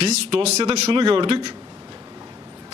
Biz dosyada şunu gördük.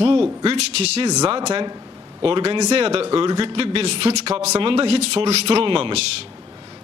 Bu üç kişi zaten organize ya da örgütlü bir suç kapsamında hiç soruşturulmamış.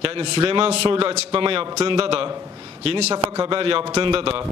Yani Süleyman Soylu açıklama yaptığında da, Yeni Şafak haber yaptığında da,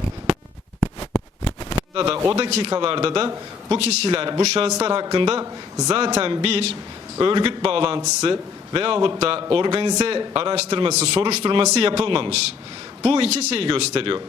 da o dakikalarda da bu kişiler, bu şahıslar hakkında zaten bir örgüt bağlantısı veyahut da organize araştırması, soruşturması yapılmamış. Bu iki şeyi gösteriyor.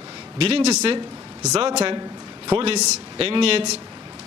Birincisi zaten polis, emniyet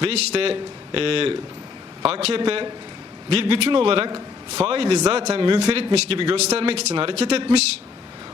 ve işte e, AKP bir bütün olarak faili zaten münferitmiş gibi göstermek için hareket etmiş.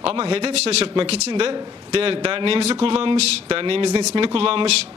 Ama hedef şaşırtmak için de der- derneğimizi kullanmış, derneğimizin ismini kullanmış,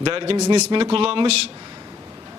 dergimizin ismini kullanmış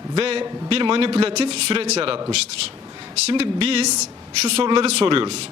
ve bir manipülatif süreç yaratmıştır. Şimdi biz şu soruları soruyoruz.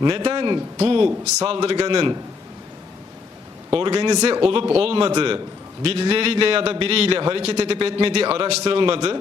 Neden bu saldırganın organize olup olmadığı, birileriyle ya da biriyle hareket edip etmediği araştırılmadı.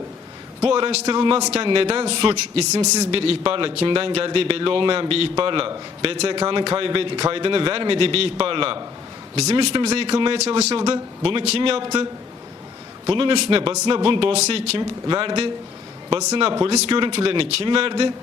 Bu araştırılmazken neden suç isimsiz bir ihbarla, kimden geldiği belli olmayan bir ihbarla, BTK'nın kaydını vermediği bir ihbarla bizim üstümüze yıkılmaya çalışıldı? Bunu kim yaptı? Bunun üstüne basına bu dosyayı kim verdi? Basına polis görüntülerini kim verdi?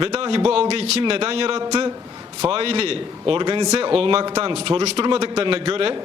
Ve dahi bu algıyı kim neden yarattı? Faili organize olmaktan soruşturmadıklarına göre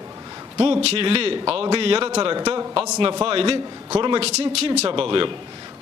bu kirli algıyı yaratarak da aslında faili korumak için kim çabalıyor?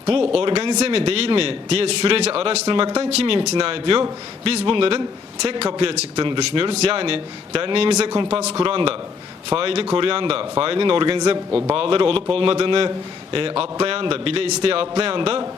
Bu organize mi değil mi diye süreci araştırmaktan kim imtina ediyor? Biz bunların tek kapıya çıktığını düşünüyoruz. Yani derneğimize kumpas kuran da, faili koruyan da, failin organize bağları olup olmadığını e, atlayan da, bile isteye atlayan da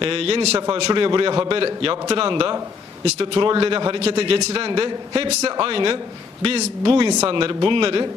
ee, Yeni Şafak şuraya buraya haber yaptıran da işte trolleri harekete geçiren de hepsi aynı. Biz bu insanları bunları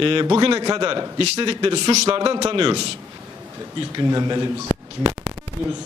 e, bugüne kadar işledikleri suçlardan tanıyoruz. İlk günden beri biz kim biliyoruz?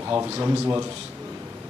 Ee, Hafızamız var.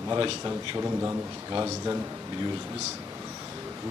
Maraş'tan, Çorum'dan, Gazi'den biliyoruz biz. Bu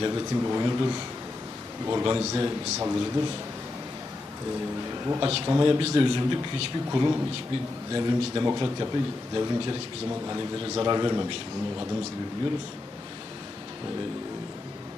devletin bir oyunudur. Organize bir saldırıdır. Ee, bu açıklamaya biz de üzüldük. Hiçbir kurum, hiçbir devrimci, demokrat yapı, devrimciler hiçbir zaman Alevilere zarar vermemiştir. Bunu adımız gibi biliyoruz. Ee,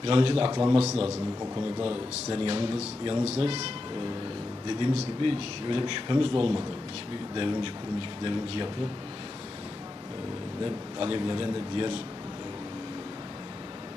bir an önce de aklanması lazım. O konuda sizlerin yanınız, yanınızdayız. Ee, dediğimiz gibi öyle bir şüphemiz de olmadı. Hiçbir devrimci kurum, hiçbir devrimci yapı e, ne Alevilere ne diğer e,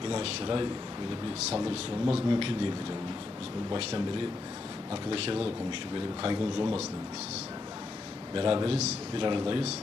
inançlara böyle bir saldırısı olmaz. Mümkün değildir yani. Biz bunu baştan beri arkadaşlarla da konuştuk. Böyle bir kaygınız olmasın dedik siz. Beraberiz, bir aradayız.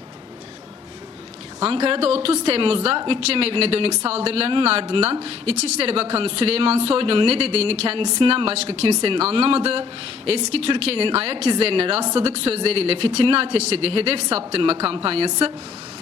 Ankara'da 30 Temmuz'da 3 cemevine dönük saldırılarının ardından İçişleri Bakanı Süleyman Soylu'nun ne dediğini kendisinden başka kimsenin anlamadığı, eski Türkiye'nin ayak izlerine rastladık sözleriyle fitilini ateşlediği hedef saptırma kampanyası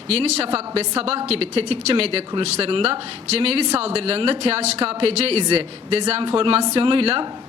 Yeni Şafak ve Sabah gibi tetikçi medya kuruluşlarında cemevi saldırılarında THKPC izi dezenformasyonuyla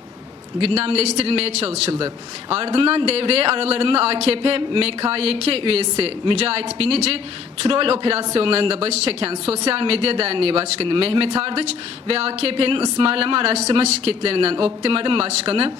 gündemleştirilmeye çalışıldı. Ardından devreye aralarında AKP MKYK üyesi Mücahit Binici, troll operasyonlarında başı çeken Sosyal Medya Derneği Başkanı Mehmet Ardıç ve AKP'nin ısmarlama araştırma şirketlerinden Optimar'ın başkanı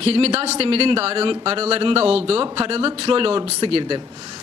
Hilmi Daşdemir'in de aralarında olduğu paralı troll ordusu girdi.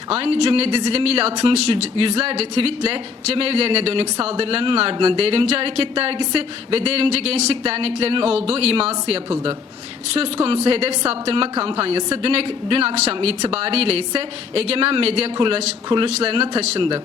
Aynı cümle dizilimiyle atılmış yüz- yüzlerce tweetle cemevlerine dönük saldırılarının ardından Devrimci Hareket Dergisi ve Devrimci Gençlik Derneklerinin olduğu iması yapıldı. Söz konusu hedef saptırma kampanyası dün, dün akşam itibariyle ise egemen medya kuruluş- kuruluşlarına taşındı.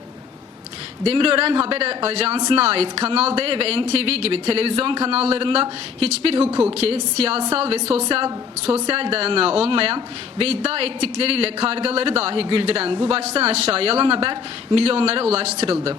Demirören Haber Ajansı'na ait Kanal D ve NTV gibi televizyon kanallarında hiçbir hukuki, siyasal ve sosyal sosyal dayanağı olmayan ve iddia ettikleriyle kargaları dahi güldüren bu baştan aşağı yalan haber milyonlara ulaştırıldı.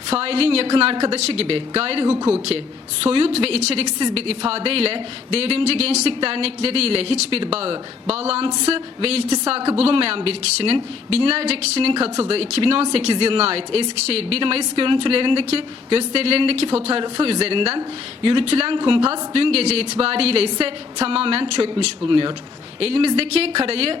Failin yakın arkadaşı gibi gayri hukuki, soyut ve içeriksiz bir ifadeyle devrimci gençlik dernekleri ile hiçbir bağı, bağlantısı ve iltisakı bulunmayan bir kişinin binlerce kişinin katıldığı 2018 yılına ait Eskişehir 1 Mayıs görüntülerindeki gösterilerindeki fotoğrafı üzerinden yürütülen kumpas dün gece itibariyle ise tamamen çökmüş bulunuyor. Elimizdeki karayı,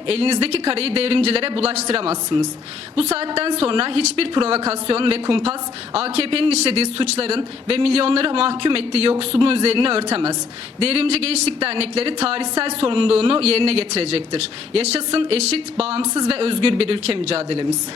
elinizdeki karayı devrimcilere bulaştıramazsınız. Bu saatten sonra hiçbir provokasyon ve kumpas AKP'nin işlediği suçların ve milyonları mahkum ettiği yoksunluğun üzerine örtemez. Devrimci Gençlik Dernekleri tarihsel sorumluluğunu yerine getirecektir. Yaşasın eşit, bağımsız ve özgür bir ülke mücadelemiz.